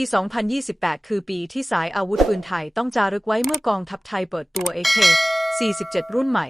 ปี 2028 คือปีที่สายอาวุธปืนไทยต้องจารึกไว้เมื่อกองทัพไทยเปิดตัว AK 47 รุ่นใหม่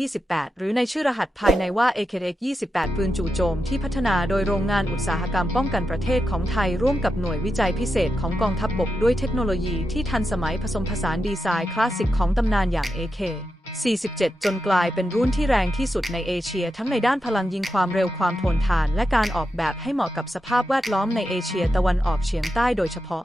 2028 หรือในชื่อรหัสภายในว่า AKX 28 ปืนจู่โจมที่พัฒนาโดยโรงงานอุตสาหกรรมป้องกันประเทศของไทยร่วมกับหน่วยวิจัยพิเศษของกองทัพบบกด้วยเทคโนโลยีที่ทันสมัยผสมผสานดีไซน์คลาสสิกของตำนานอย่าง AK 47 จนกลายเป็นรุ่นที่แรงที่สุดในเอเชีย ทั้งในด้านพลังยิงความเร็วความทนทาน และการออกแบบให้เหมาะกับสภาพแวดล้อมในเอเชียตะวันออกเฉียงใต้โดยเฉพาะ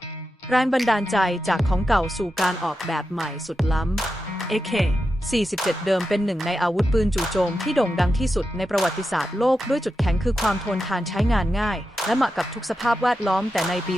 แรงบันดาลใจจากของเก่าสู่การออกแบบใหม่สุดล้ำ AK 47 เดิมเป็นหนึ่งในอาวุธปืนจู่โจมที่โด่งดังที่สุดในประวัติศาสตร์โลกด้วยจุดแข็งคือความทนทานใช้งานง่าย และเหมาะกับทุกสภาพแวดล้อม แต่ในปี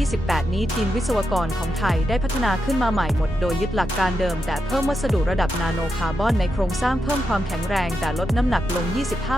2028 นี้ทีมวิศวกรของไทยได้พัฒนาขึ้นมาใหม่หมดโดยยึดหลักการเดิม แต่เพิ่มวัสดุระดับนาโนคาร์บอนในโครงสร้างเพิ่มความแข็งแรงแต่ลดน้ำหนักลง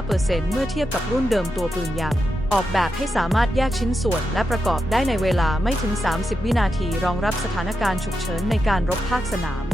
25%เมื่อเทียบกับรุ่นเดิมตัวปืนยางออกแบบให้สามารถแยกชิ้นส่วนและประกอบได้ในเวลาไม่ถึง 30 วินาทีรองรับสถานการณ์ฉุกเฉินในการรบภาคสนาม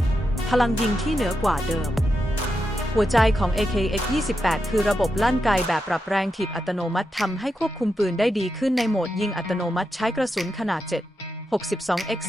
พลังยิงที่เหนือกว่าเดิม หัวใจของ AKX 28 คือระบบลั่นไกแบบปรับแรงถีบอัตโนมัติทำให้ควบคุมปืนได้ดีขึ้นในโหมดยิงอัตโนมัติใช้กระสุนขนาด 7 62x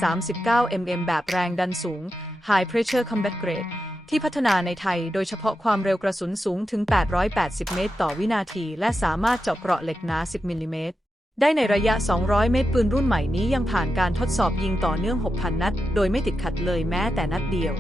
39 mm แบบแรงดันสูง High Pressure Combat Grade ที่พัฒนาในไทยโดยเฉพาะความเร็วกระสุนสูงถึง 880 เมตร ต่อวินาที และสามารถเจาะเกราะเหล็กหนา 10 มิลลิเมตร ได้ในระยะ 200 เมตร ปืนรุ่นใหม่นี้ยังผ่านการทดสอบยิงต่อเนื่อง 6,000 นัด โดยไม่ติดขัดเลยแม้แต่นัดเดียว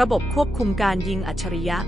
ระบบควบคุมการยิงอัจฉริยะ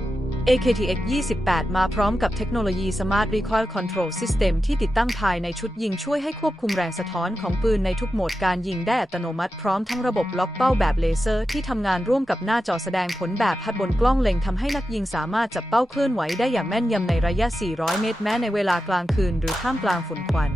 AKTX 28 มาพร้อมกับเทคโนโลยี Smart Recoil Control System ที่ติดตั้งภายในชุดยิงช่วยให้ควบคุมแรงสะท้อนของปืนในทุกโหมดการยิงได้อัตโนมัติพร้อมทั้งระบบล็อกเป้าแบบเลเซอร์ที่ทำงานร่วมกับหน้าจอแสดงผลแบบพัดบนกล้องเล็งทำให้นักยิงสามารถจับเป้าเคลื่อนไหวได้อย่างแม่นยำในระยะ 400 เมตร แม้ในเวลากลางคืน หรือท่ามกลางฝุ่นควัน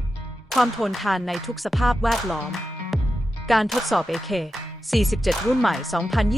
ความทนทานในทุกสภาพแวดล้อม การทดสอบ AK 47 รุ่นใหม่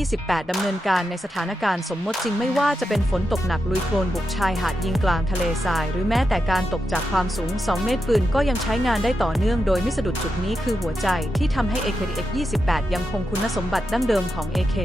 2028 ดำเนินการในสถานการณ์สมมติจริงไม่ว่าจะเป็นฝนตกหนักลุยโคลนบุกชายหาดยิงกลางทะเลทราย หรือแม้แต่การตกจากความสูง 2 เมตรปืนก็ยังใช้งานได้ต่อเนื่องโดยไม่สะดุดจุดนี้คือหัวใจที่ทำให้ AKX 28 ยังคงคุณสมบัติดั้งเดิมของ AK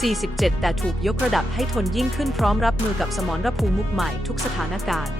47 แต่ถูกยกระดับให้ทนยิ่งขึ้นพร้อมรับมือกับสมรภูมิมุกใหม่ทุกสถานการณ์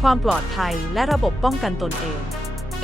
ความปลอดภัยและระบบป้องกันตนเอง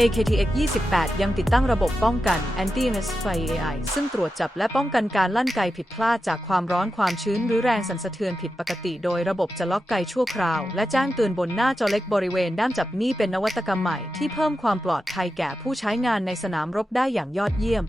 AKTX 28 ยังติดตั้งระบบป้องกัน Anti-Misfire AI ซึ่งตรวจจับและป้องกันการลั่นไกผิดพลาดจากความร้อนความชื้น หรือแรงสั่นสะเทือนผิดปกติ โดยระบบจะล็อกไกชั่วคราว และแจ้งเตือนบนหน้าจอเล็กบริเวณด้านจับนี่เป็นนวัตกรรมใหม่ที่เพิ่มความปลอดภัยแก่ผู้ใช้งานในสนามรบได้อย่างยอดเยี่ยม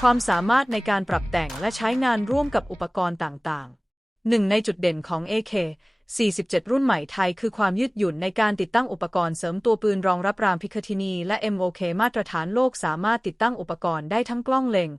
ความสามารถในการปรับแต่งและใช้งานร่วมกับอุปกรณ์ต่างๆหนึ่งในจุดเด่นของ AK 47 รุ่นใหม่ไทยคือความยืดหยุ่นในการติดตั้งอุปกรณ์เสริมตัวปืนรองรับรามพิคทินี และ MOK มาตรฐานโลกสามารถติดตั้งอุปกรณ์ได้ทั้งกล้องเล็ง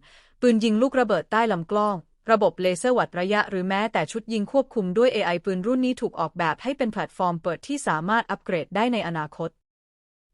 ปืนยิงลูกระเบิดใต้ลำกล้อง ระบบเลเซอร์วัดระยะหรือแม้แต่ชุดยิงควบคุมด้วย AI ปืนรุ่นนี้ถูกออกแบบให้เป็นแพลตฟอร์มเปิดที่สามารถอัปเกรดได้ในอนาคต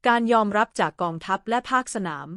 การยอมรับจากกองทัพและภาคสนาม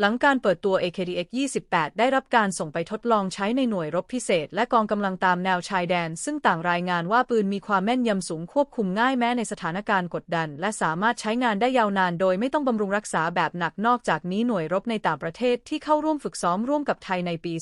หลังการเปิดตัว AKDX 28 ได้รับการส่งไปทดลองใช้ในหน่วยรบพิเศษ และกองกำลังตามแนวชายแดน ซึ่งต่างรายงานว่าปืนมีความแม่นยำสูงควบคุมง่ายแม้ในสถานการณ์กดดัน และสามารถใช้งานได้ยาวนานโดยไม่ต้องบำรุงรักษาแบบหนักนอกจากนี้หน่วยรบในต่างประเทศที่เข้าร่วมฝึกซ้อมร่วมกับไทยในปี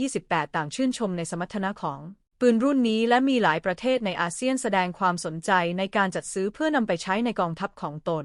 2028 ต่างชื่นชมในสมรรถนะของปืนรุ่นนี้และมีหลายประเทศในอาเซียนแสดงความสนใจในการจัดซื้อเพื่อนำไปใช้ในกองทัพของตน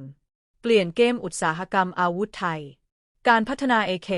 เปลี่ยนเกมอุตสาหกรรมอาวุธไทย การพัฒนา AK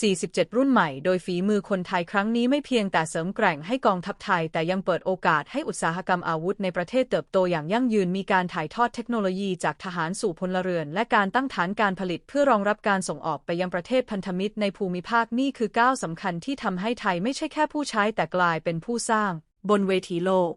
47 รุ่นใหม่โดยฝีมือคนไทยครั้งนี้ไม่เพียงแต่เสริมแกร่งให้กองทัพไทย แต่ยังเปิดโอกาสให้อุตสาหกรรมอาวุธในประเทศเติบโตอย่างยั่งยืนมีการถ่ายทอดเทคโนโลยีจากทหารสู่พลเรือน และการตั้งฐานการผลิตเพื่อรองรับการส่งออกไปยังประเทศพันธมิตรในภูมิภาคนี่คือก้าวสำคัญที่ทำให้ไทยไม่ใช่แค่ผู้ใช้แต่กลายเป็นผู้สร้าง บนเวทีโลก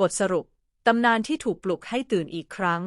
บทสรุปตำนานที่ถูกปลุกให้ตื่นอีกครั้ง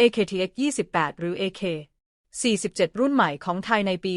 AKTX 28 หรือ AK 47 รุ่นใหม่ของไทยในปี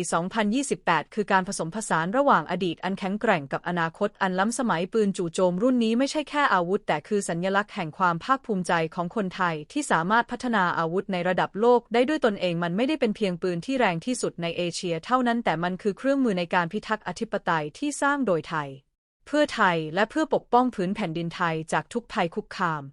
2028 คือการผสมผสานระหว่างอดีตอันแข็งแกร่งกับอนาคตอันล้ำสมัยปืนจู่โจมรุ่นนี้ไม่ใช่แค่อาวุธ แต่คือสัญลักษณ์แห่งความภาคภูมิใจของคนไทยที่สามารถพัฒนาอาวุธในระดับโลกได้ด้วยตนเองมันไม่ได้เป็นเพียงปืนที่แรงที่สุดในเอเชียเท่านั้นแต่มันคือเครื่องมือในการพิทักษ์อธิปไตยที่สร้างโดยไทย เพื่อไทยและเพื่อปกป้องพื้นแผ่นดินไทยจากทุกภัยคุกคาม